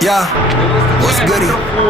Yeah, what's goody?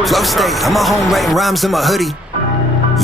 Flow state, I'm at home writing rhymes in my hoodie.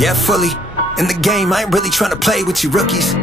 Yeah, fully in the game. I ain't really trying to play with you rookies.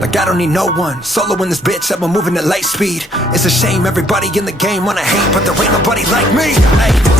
Like I don't need no one. Solo in this bitch, I've been moving at light speed. It's a shame everybody in the game wanna hate, but there ain't nobody like me.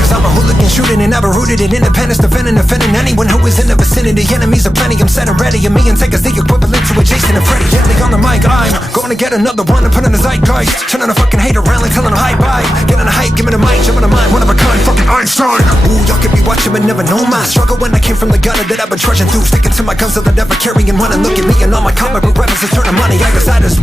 Cause I'm a hooligan shooting and never rooted in independence, defending, offending anyone who is in the vicinity. Enemies are plenty, I'm set and ready. And me and take us the equivalent to a Jason and Freddy. Gently on the mic, I'm to get another one and put in the zeitgeist. Turning a fucking hater around like telling them hi bye. Getting a hype, giving a mic, jumping a mind, one of a kind, fucking Einstein. Ooh, y'all could be watching but never know my struggle when I came from the gutter that I've been trudging through. Sticking to my guns that I never carrying one and look at me and all my comic book references turning money. I decided to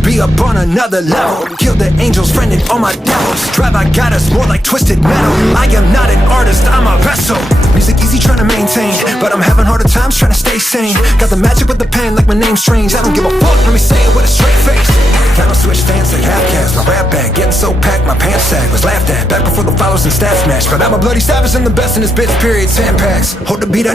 be up on another level. Kill the angels, friended all my devils. Drive, I got us more like twisted metal. I am not an artist, I'm a vessel. Music easy trying to maintain, but I'm having harder times trying to stay sane. Got the magic with the pen, like my name's strange. I don't give a fuck, let me say it with a straight face. Kind of switch stance, like half cast. My rap bag getting so packed, my pants sag was laughed at. Back before the followers and stats match. But I'm a bloody savage and the best in this bitch, period. 10 packs. Hold the beat, I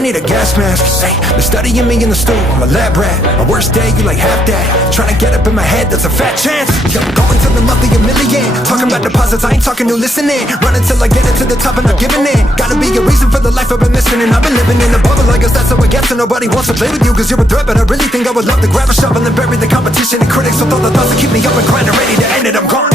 need a gas mask. Hey, they're studying me in the stool, I'm a lab rat. My worst day, you like half that. Trying to get up in my head, that's a fat chance. Yo, going to the monthly a million. Talking about deposits, I ain't talking new listening. Running till I get it to the top and I'm giving in. Gotta be a reason for the life I've been missing. And I've been living in a bubble, I guess that's how it gets. And nobody wants to play with you cause you're a threat. But I really think I would love to grab a shovel and bury the competition and critics with all the thoughts that keep me up and grinding, ready to end it. I'm gone.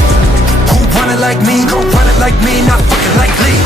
Who want it like me? Gon' run it like me, not fucking like Lee.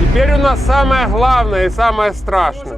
Тепер у нас саме головне і саме страшне.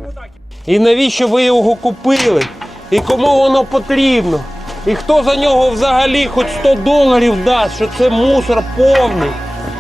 І навіщо ви його купили? І кому воно потрібно? І хто за нього взагалі хоч 100 доларів дасть, що це мусор повний?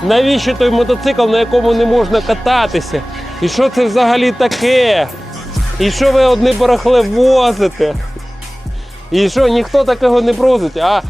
Навіщо той мотоцикл, на якому не можна кататися? І що це взагалі таке? І що ви одне барахле возите? І що ніхто такого не просить? А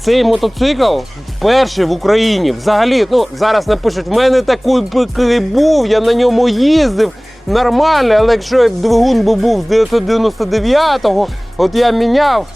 цей мотоцикл перший в Україні. Взагалі, ну зараз напишуть, в мене такий був, я на ньому їздив. Нормально, але якщо двигун би був з 999-го, от я міняв.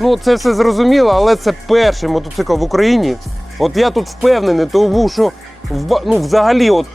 Ну, це все зрозуміло, але це перший мотоцикл в Україні. От я тут впевнений, тому що в ну, взагалі от,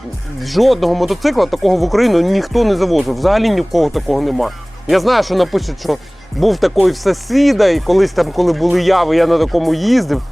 жодного мотоцикла такого в Україну ніхто не завозив. Взагалі ні в кого такого нема. Я знаю, що напишуть, що був такий в сусіда, і колись там, коли були яви, я на такому їздив.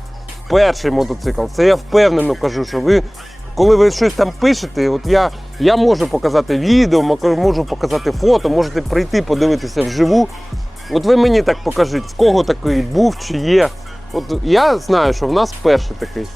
Перший мотоцикл. Це я впевнено кажу, що ви, коли ви щось там пишете, от я, я можу показати відео, можу показати фото, можете прийти подивитися вживу. От ви мені так покажіть, в кого такий був чи є. От я знаю, що в нас перший такий.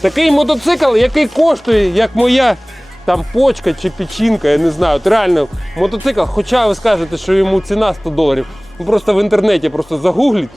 Такий мотоцикл, який коштує, як моя там почка чи печінка, я не знаю. От реально мотоцикл, хоча ви скажете, що йому ціна 100 доларів. Ну просто в інтернеті просто загугліть.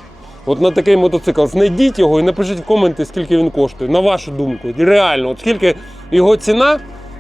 От на такий мотоцикл, знайдіть його і напишіть в коменти, скільки він коштує. На вашу думку. Реально, от скільки його ціна,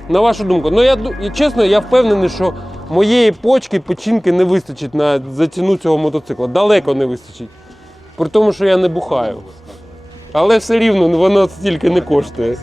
на вашу думку. Ну я чесно, я впевнений, що моєї почки, печінки не вистачить на за цього мотоцикла. Далеко не вистачить. При тому, що я не бухаю. Але все рівно воно стільки не коштує.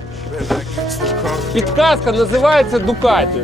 Підказка називається Дукаті.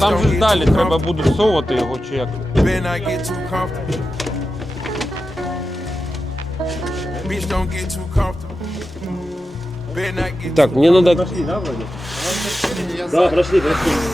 Там же далі треба буде всовувати його чи як. Bitch, don't get too comfortable. Так, мені треба.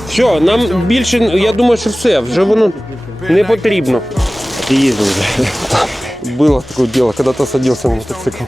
Все, нам більше, я думаю, що все, вже воно не потрібно. Ти їздив вже. Було таке діло, коли ти садився на мотоцикл.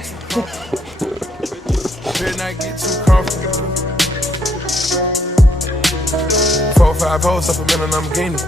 five posts up a minute, Lamborghini.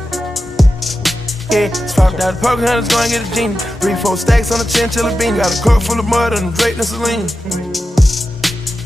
Yeah, swapped out the poker hunters, go and get a genie. Three, four stacks on a chinchilla bean. Got a cup full of mud and a Drake and Celine.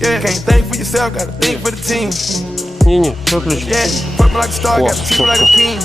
Yeah, can't think for yourself, gotta think for the team. Ні, ні, все. Yeah, fuck me like a star, got to treat me like a king.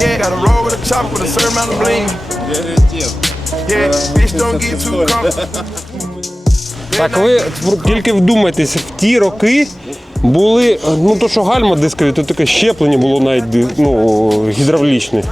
Yeah, got a roll with a chopper with a certain amount of bling. Yeah, bitch, don't get too comfortable. Так ви тільки вдумайтесь, в ті роки були, ну то що гальма дискові, то таке щеплення було навіть ну, гідравлічне.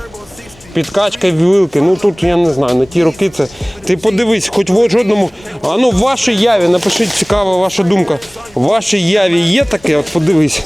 Підкачка вилки, ну тут я не знаю, на ті роки це. Ти подивись, хоч в жодному. А ну в вашій яві, напишіть цікава ваша думка. В вашій яві є таке, от подивись.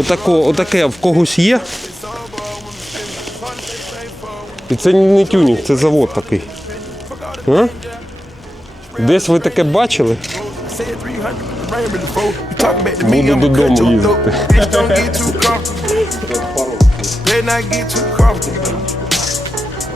Отако, отаке в когось є. І це не тюнінг, це завод такий. А? Десь ви таке бачили? Said 300, the rain really full. You talking back to me, Буду додому їздити.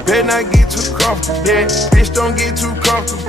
Better not get too comfortable. Yeah, bitch, don't get too comfortable.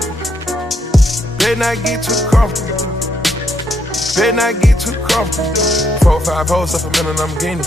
Better not get too comfortable. Better not get too comfortable. Four, five hoes up a minute, I'm getting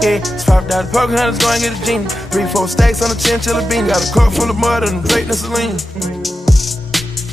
Yeah, it's five dollars poker hunters going get a genie. Three, four stacks on a chinchilla bean. Got a cup full of mud and Drake and Celine.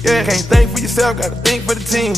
Yeah, can't think for yourself, gotta think for the team.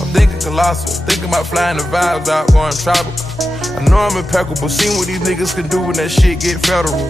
I'm thinking colossal, thinking about flying the vibes out, going tropical. I know I'm impeccable, seen what these niggas can do when that shit get federal.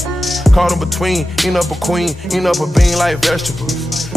Caught in between, eating up a queen, eating up a bean like vegetables.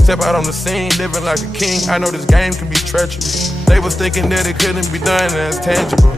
Step out on the scene, living like a king. I know this game can be treacherous. They was thinking that it couldn't be done and it's tangible.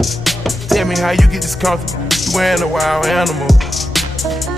Tell me how you get this comfortable. You wearing a wild animal.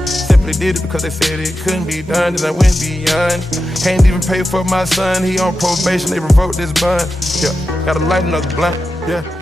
Simply did it because they said it couldn't be done, and I went beyond. Can't even pay for my son, he on probation, they revoked this bond. Yeah, gotta light another blunt. Yeah.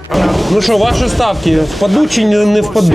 Ну що, ваші ставки впаду чи не, впаду?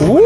У!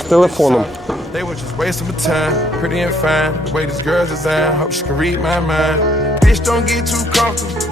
З телефоном. They were just wasting my time, pretty and fine. The way this girl's designed, hope she can read my mind. Bitch, don't get too comfortable.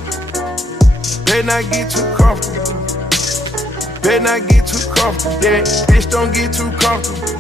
Better not get too comfortable. Better not get too comfortable. Yeah, bitch, don't get too comfortable.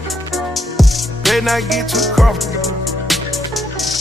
Better not get too comfortable.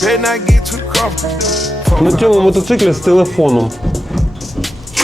Better not get too comfortable. На цьому мотоциклі з телефоном.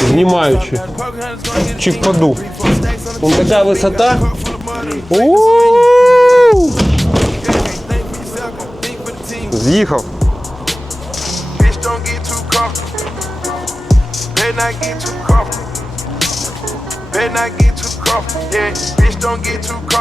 Знімаючи. Чи впаду? Вон така висота. З'їхав.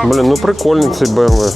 Блін, ну прикольний цей BMW.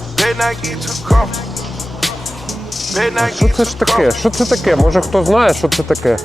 Що це ж таке? Що це таке? Може хто знає, що це таке?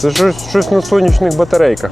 Це щось, щось на сонячних батарейках.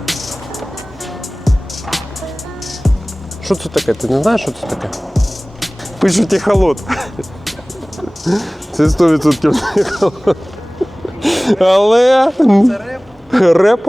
Що це таке? Ти не знаєш, що це таке? Пишуть ехолот. Це 100% не ехолот. Але. Це реп. Реп.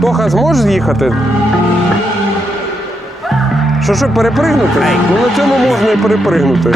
Тоха, зможеш з'їхати? Що що, перепригнути? Ну на цьому можна і перепригнути.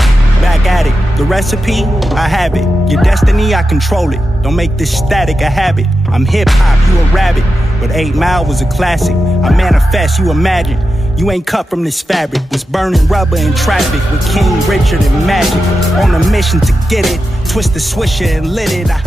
Back at it. The recipe, I have it. Your destiny, I control it. Don't make this static a habit. I'm hip hop, you a rabbit. But 8 Mile was a classic. I manifest, you imagine. You ain't cut from this fabric. Was burning rubber in traffic with King Richard and Magic. On a mission to get it. Twist the swisher and lit it. I,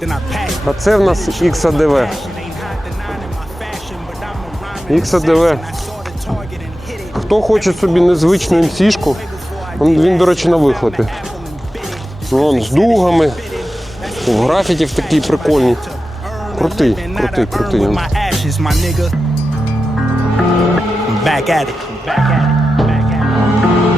then I passed. А це в нас XADV. XADV. Хто хоче собі незвичну МСішку, він, до речі, на вихлопі. Вон з дугами, в графіті в такій. Крутий, крутий, крутий. Back at it.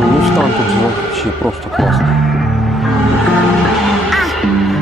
Ну стан тут взагалі просто класний.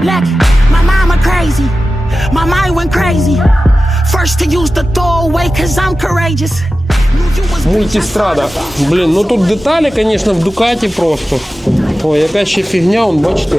Look, my mama crazy. My mind went crazy. First to use the throwaway, cause I'm courageous. Мультистрада. Блін, ну тут деталі, звісно, в Дукаті просто. О, яка ще фігня, он, бачите,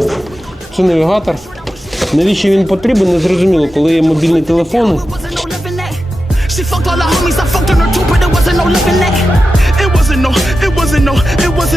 це навігатор. Навіщо він потрібен, не зрозуміло, коли є мобільний телефон.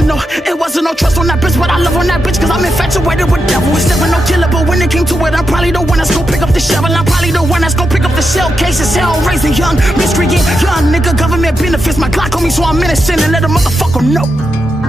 Wasn't no, It wasn't no trust on that bitch, but I love on that bitch, cause I'm infatuated with devil. It's never no killer, but when it came to it, I'm probably the one that's gonna pick up the shovel. I'm probably the one that's gonna pick up the shell cases. Hell raising young, miscreant, young nigga, government benefits. My Glock on me, so I'm menacing and let a motherfucker know.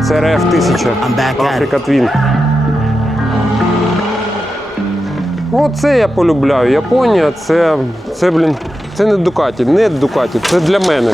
Це РФ 1000. I'm back at it. Африка Твін. Оце я полюбляю. Японія це, це, блін, це не Дукаті, не Дукаті, це для мене.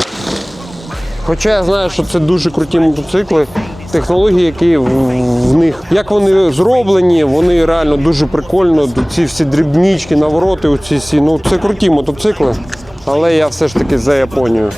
Хоча я знаю, що це дуже круті мотоцикли, технології, які в, них, як вони зроблені, вони реально дуже прикольно. Ці всі дрібнички, навороти, оці всі. Ну це круті мотоцикли. Але я все ж таки за Японію.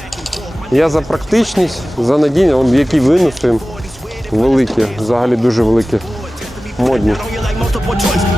Я за практичність, за надійність, які винуси великі, взагалі дуже великі, модні.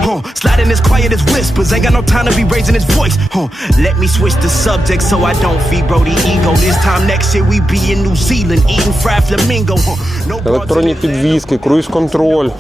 Huh? Sliding as quiet as whispers, ain't got no time to be raising his voice, huh? Let me switch the subject so I don't feed Brody ego. This time next year we be in New Zealand eating fried flamingo, huh? No електронні підвіски, круїз-контроль,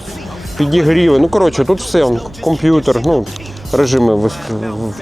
підігріви. Ну, коротше, тут все, комп'ютер, ну, режими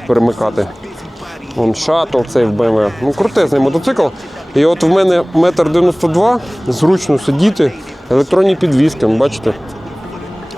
перемикати. Вон шатл цей в BMW. Ну, крутезний мотоцикл. І от в мене метр дев'яносто два, зручно сидіти. Електронні підвіски, бачите?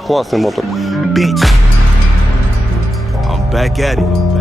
Класний мотор. Bitch. I'm back at it.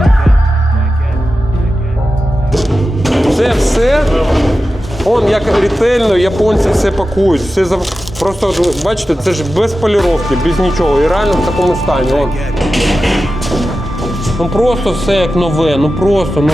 Це все. Он як ретельно японці все пакують. Все за... Просто бачите, це ж без поліровки, без нічого. І реально в такому стані. Он. Ну просто все як нове, ну просто, ну.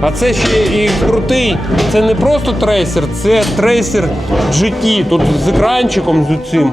А це ще і крутий. Це не просто трейсер, це трейсер GT. Тут з екранчиком з цим.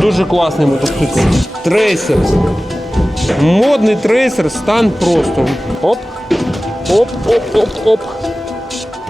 Дуже класний мотоцикл. Трейсер. Модний трейсер, стан просто. Оп. Оп, оп, оп, оп.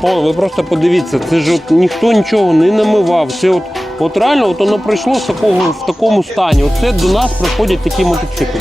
О, ви просто подивіться, це ж от ніхто нічого не намивав. Це от, от реально от воно прийшло з такого, в такому стані. Оце до нас приходять такі мотоцикли.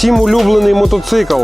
Усім улюблений мотоцикл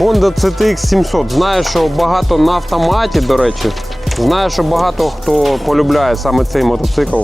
Honda CTX 700. Знаю, що багато на автоматі, до речі. Знаю, що багато хто полюбляє саме цей мотоцикл.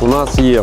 У нас є.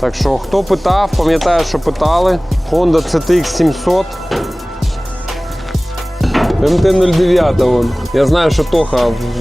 Так що, хто питав, пам'ятаю, що питали. Honda CTX 700. МТ-09 вон. Я знаю, що Тоха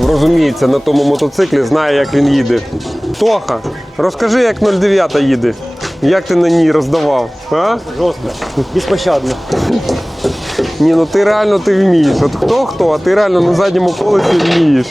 розуміється на тому мотоциклі, знає, як він їде. Тоха, розкажи, як 09 їде. Як ти на ній роздавав? А? Жестко, беспощадно. Ні, ну ти реально ти вмієш. От хто хто, а ти реально на задньому колесі вмієш.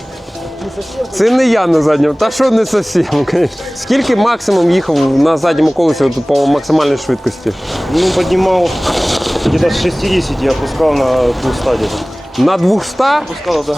Це не я на задньому, та що не зовсім. Скільки максимум їхав на задньому колесі от, по максимальній швидкості? Ну, поднимал где-то 60 и опускал на 200 где-то. На 200? Опускал, да.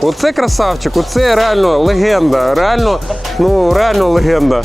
Оце красавчик, оце реально легенда. Реально, ну реально легенда.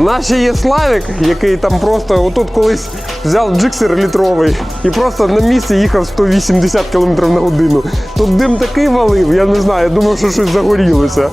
Нас ще є Славік, який там просто отут колись взяв джиксер літровий і просто на місці їхав 180 км на годину. Тут дим такий валив, я не знаю, я думав, що щось загорілося.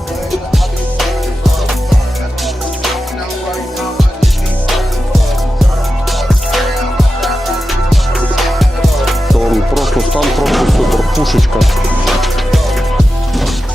Просто стан просто супер, пушечка.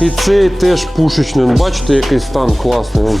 І цей теж пушечний. Бачите, який стан класний.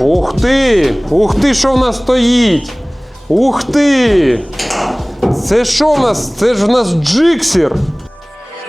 Ух ти! Ух ти, що в нас стоїть! Ух ти! Це що в нас? Це ж в нас джиксер!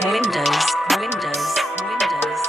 Windows, Windows, Windows.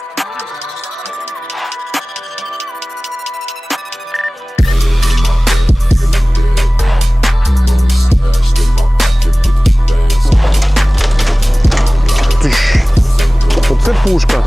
Оце пушка.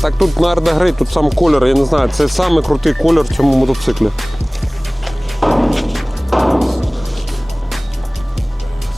Так тут на Ардагрей, тут сам колір, я не знаю, це самий крутий колір в цьому мотоциклі.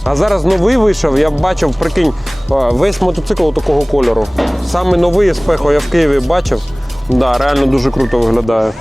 А зараз новий вийшов, я бачив, прикинь, весь мотоцикл такого кольору. Саме новий Еспехо я в Києві бачив. Да, реально дуже круто виглядає.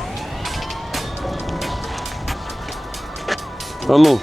А ну,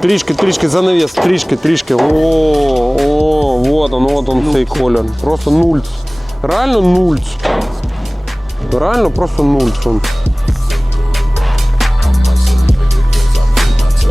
трішки, трішки занавес, трішки, трішки. О, о, вот он, вот он цей колір. Просто нульц. Реально нульц. Реально просто нульц.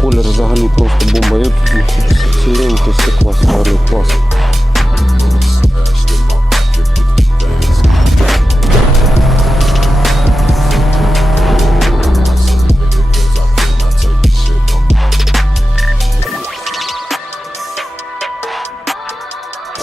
Колір взагалі просто бомба. Я тут ціленький, все класно, реально клас.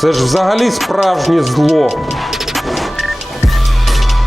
Це ж взагалі справжнє зло.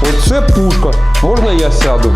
Оце пушка. Можна я сяду?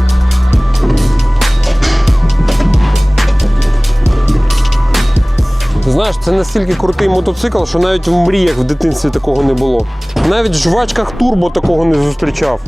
Знаєш, це настільки крутий мотоцикл, що навіть в мріях в дитинстві такого не було. Навіть в жвачках турбо такого не зустрічав.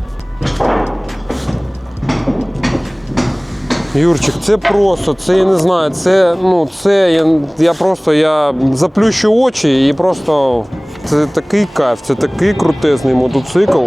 Юрчик, це просто, це я не знаю, це, ну, це я, я просто я заплющу очі і просто це такий кайф, це такий крутезний мотоцикл.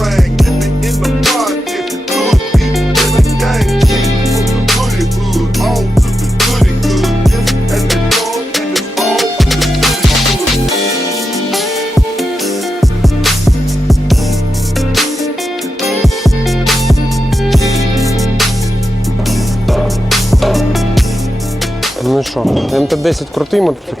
Ну що, МТ-10 крутий мотоцикл?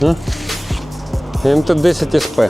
Нормально. МТ-10 СП.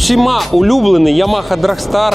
Усіма улюблений Yamaha Dragstar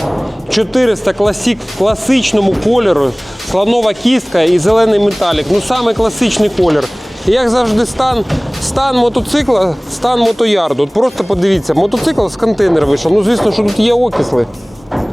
400 класік в класичному кольору, слонова кістка і зелений металік. Ну саме класичний колір. І як завжди, стан, стан мотоцикла, стан мотоярду. От просто подивіться, мотоцикл з контейнера вийшов. Ну, звісно, що тут є окисли.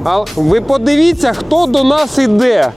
А ви подивіться, хто до нас іде.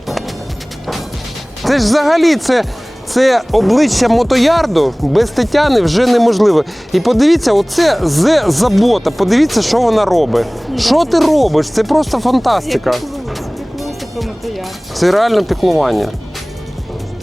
Це ж взагалі це, це обличчя мотоярду без Тетяни вже неможливо. І подивіться, оце з забота. Подивіться, що вона робить. Що ти робиш? Це просто фантастика. Піклуюся про мотояр. Це реально піклування.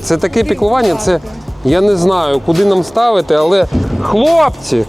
Це таке піклування, це я не знаю, куди нам ставити, але хлопці,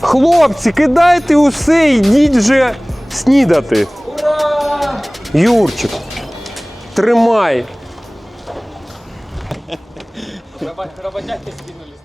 хлопці, кидайте усе, йдіть вже снідати. Ура! Юрчик, тримай. Це, ти-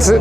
це,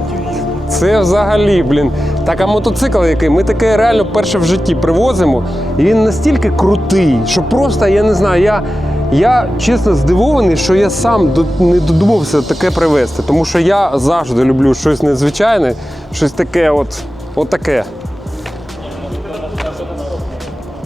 це взагалі, блін. Так, а мотоцикл який? Ми таке реально перше в житті привозимо. І він настільки крутий, що просто я не знаю. Я, я чесно здивований, що я сам не додумався таке привезти. Тому що я завжди люблю щось незвичайне, щось таке, от, от таке.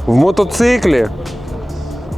В мотоциклі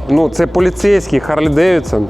ну, це поліцейський Харлі Девідсон.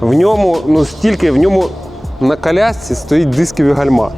В ньому, ну стільки, в ньому на колясці стоїть дискові гальма.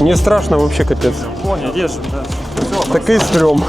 Мені страшно вообще капець. Понял, держим, да. Такий стрьом.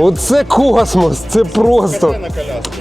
Оце космос, це просто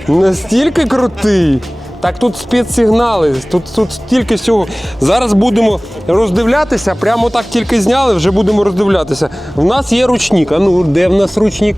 настільки крутий. Так тут спецсигнали, тут, тут стільки всього. Зараз будемо роздивлятися, прямо так тільки зняли, вже будемо роздивлятися. В нас є ручник. А ну, де в нас ручник?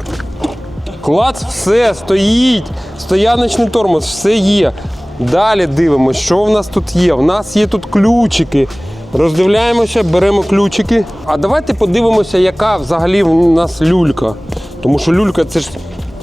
Клац, все, стоїть. Стояночний тормоз, все є. Далі дивимося, що в нас тут є. В нас є тут ключики. Роздивляємося, беремо ключики. А давайте подивимося, яка взагалі в нас люлька. Тому що люлька це ж,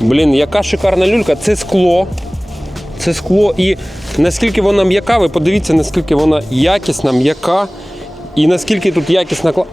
блін, яка шикарна люлька, це скло. Це скло. І наскільки вона м'яка, ви подивіться, наскільки вона якісна, м'яка. І наскільки тут якісна кла.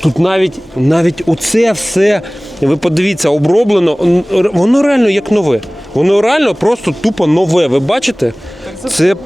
Тут навіть навіть оце все, ви подивіться, оброблено. Воно реально як нове. Воно реально просто тупо нове. Ви бачите? Це,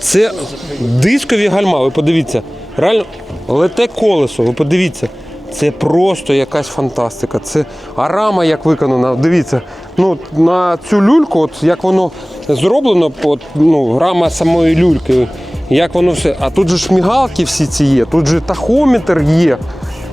це дискові гальма, ви подивіться. Реально лете колесо, ви подивіться. Це просто якась фантастика. Це а рама як виконана. Дивіться, ну на цю люльку, от як воно зроблено, от, ну, рама самої люльки, як воно все. А тут же ж мігалки всі ці є, тут же тахометр є.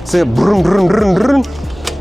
Це брин-брин-брин-брин.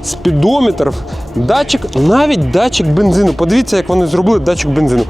Спідометр, датчик, навіть датчик бензину. Подивіться, як вони зробили датчик бензину.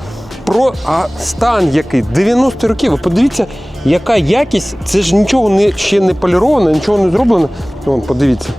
Про а стан який 90 років. Ви подивіться, яка якість. Це ж нічого не ще не поліровано, нічого не зроблено. Вон, подивіться,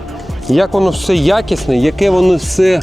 як воно все якісне, яке воно все.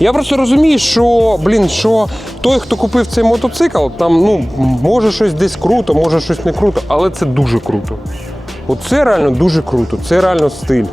Я просто розумію, що блін, що той, хто купив цей мотоцикл, там ну може щось десь круто, може щось не круто, але це дуже круто. Оце реально дуже круто, це реально стиль.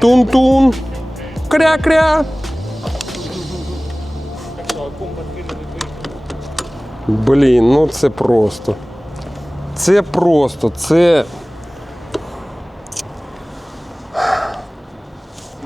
Тун-тун. Кря-кря. Блін, ну це просто. Це просто, це.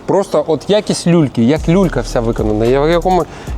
Просто от якість люльки, як люлька вся виконана,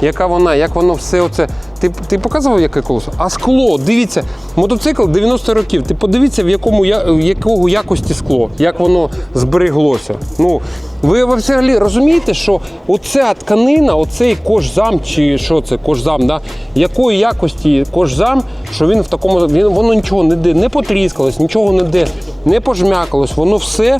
яка вона, як воно все оце. Ти, ти показував, яке колесо? А скло, дивіться, мотоцикл 90 років. Ти подивіться, в якому в якого якості скло, як воно збереглося. Ну, ви взагалі розумієте, що оця тканина, оцей кожзам, чи що це, кожзам, да? якої якості кожзам, що він в такому, він, воно нічого не де, не потріскалось, нічого не де, не пожмякалось, воно все,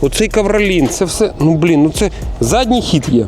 оцей кавролін, це все, ну блін, ну це задній хід є.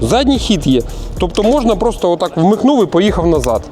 Задній хід є. Тобто можна просто отак вмикнув і поїхав назад.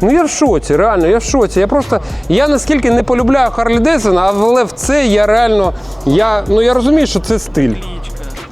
Ну я в шоці, реально, я в шоці. Я просто. Я наскільки не полюбляю Харлі Дейсона, але в це я реально. Я, ну я розумію, що це стиль.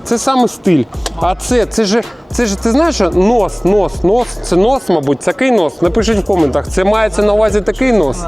Це саме стиль. А це, це ж, це ж, ти знаєш, нос, нос, нос, це нос, мабуть, такий нос. Напишіть в коментах, це мається на увазі такий нос.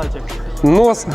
Нос.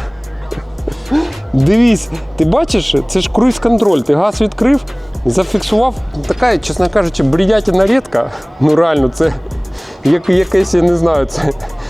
Дивись, ти бачиш, це ж круїз-контроль. Ти газ відкрив, зафіксував. Така, чесно кажучи, бредятина рідка. Ну реально, це як, якесь, я не знаю, це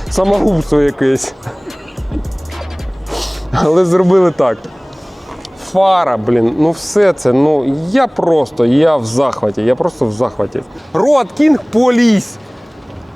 самогубство якесь. Але зробили так. Фара, блін, ну все це. Ну я просто, я в захваті, я просто в захваті. Рот Кінг, Police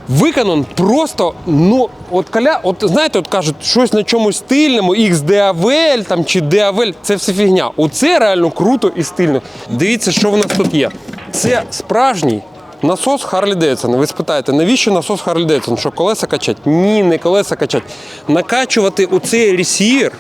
виконан просто, ну, от каля, от знаєте, от кажуть, щось на чомусь стильному, XDAVL там чи DAVL, це все фігня. Оце реально круто і стильно. Дивіться, що в нас тут є. Це справжній. Насос Харлі Дейдсон. Ви спитаєте, навіщо насос Харлі Дейдсон? Що колеса качать? Ні, не колеса качать. Накачувати оцей ресівер.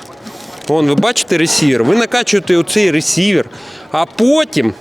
Вон, ви бачите ресівер? Ви накачуєте оцей ресівер, а потім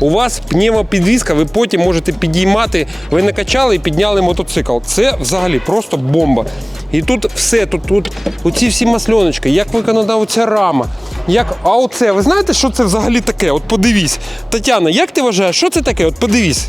у вас пневмопідвізка, ви потім можете підіймати. Ви накачали і підняли мотоцикл. Це взагалі просто бомба. І тут все, тут, тут оці всі масльоночки, як виконана оця рама. Як, а оце, ви знаєте, що це взагалі таке? От подивись. Тетяна, як ти вважаєш, що це таке? От подивись.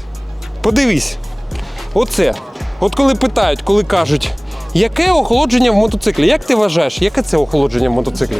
Подивись. Оце. От коли питають, коли кажуть, яке охолодження в мотоциклі? Як ти вважаєш, яке це охолодження в мотоциклі?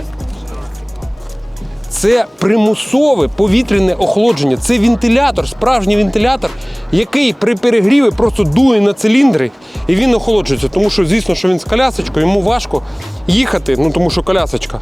Це примусове повітряне охолодження. Це вентилятор, справжній вентилятор, який при перегріві просто дує на циліндри і він охолоджується. Тому що, звісно, що він з колясочкою, йому важко їхати, ну тому що колясочка.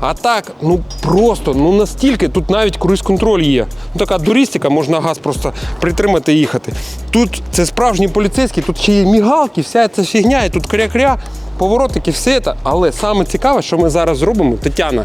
А так, ну просто, ну настільки, тут навіть круїз-контроль є. Ну, така дуристика, можна газ просто притримати і їхати. Тут це справжній поліцейський, тут ще є мігалки, вся ця фігня, і тут кря-кря, поворотики, все це. Але саме цікаве, що ми зараз зробимо, Тетяна,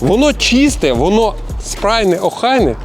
воно чисте, воно спрайне, охайне.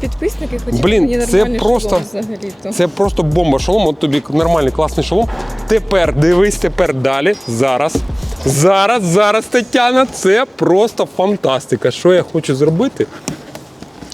Підписники хотіли Блін, мені це нормальний просто- шолом взагалі-то. Це просто бомба шолом. От тобі нормальний класний шолом. Тепер дивись, тепер далі. Зараз. Зараз, зараз, Тетяна, це просто фантастика. Що я хочу зробити?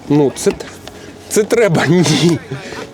Ну, це, це треба. Ні.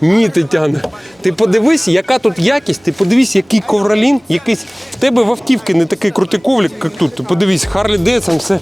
Ні, Тетяна. Ти подивись, яка тут якість, ти подивись, який ковролін, якийсь. В тебе в автівки не такий крутий ковлік, як тут. Ти подивись, Харлі Дейсон, все.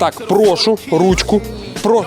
Так, прошу, ручку. Про...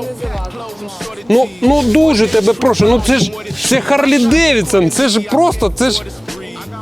Ну, ну дуже тебе прошу. Ну це ж це Харлі Девідсон, це ж просто, це ж.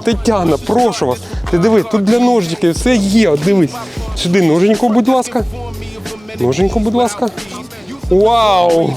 Тетяна, прошу вас. Ти диви, тут для ножиків все є. Дивись. Сюди ноженьку, будь ласка. Ноженьку, будь ласка. Вау!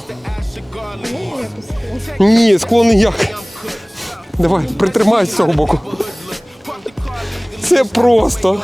Ні, скло ніяк. Давай, притримай з цього боку. Це просто.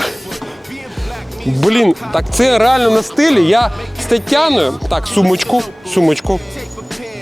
Блін, так це реально на стилі. Я з Тетяною. Так, сумочку, сумочку.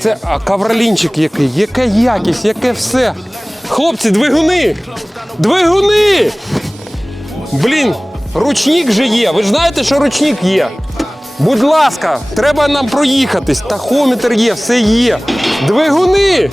Це а, кавролінчик який, яка якість, яке все. Хлопці, двигуни! Двигуни! Блін, ручник же є. Ви ж знаєте, що ручник є. Будь ласка, треба нам проїхатись. Тахометр є, все є. Двигуни!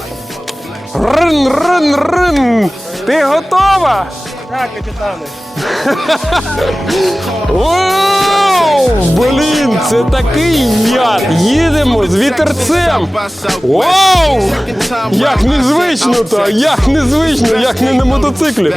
Рин, рин, рин! Ти готова? Так, капітане. Оу, блін, це такий яд. Їдемо з вітерцем. Вау! Як незвично то, як незвично, як не на мотоциклі.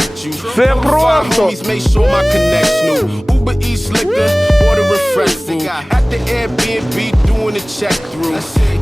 Це просто. At the Airbnb, doing a check through.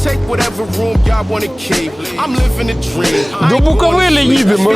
Take whatever room y'all wanna keep. I'm living a dream. До Буковелі їдемо.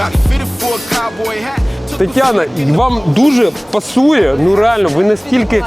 Got fitted for a cowboy hat. Тетяна, вам дуже пасує. Ну реально, ви настільки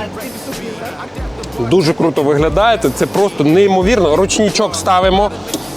дуже круто виглядаєте. Це просто неймовірно. Ручничок ставимо.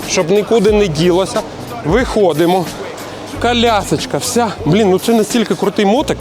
щоб нікуди не ділося. Виходимо. Колясочка, вся. Блін, ну це настільки крутий мотик.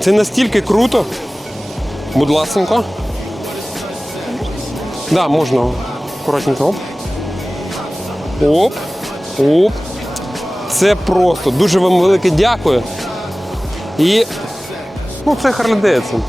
Це настільки круто. Будь ласенько. Да, можна. Акуратненько. Оп. Оп. Оп. Це просто. Дуже вам велике дякую. І ну, це Харлі Девідсон.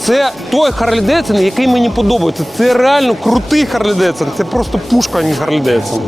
Це той Харлі Девідсон, який мені подобається. Це реально крутий Харлі Девідсон. Це просто пушка, а не Харлі Девідсон.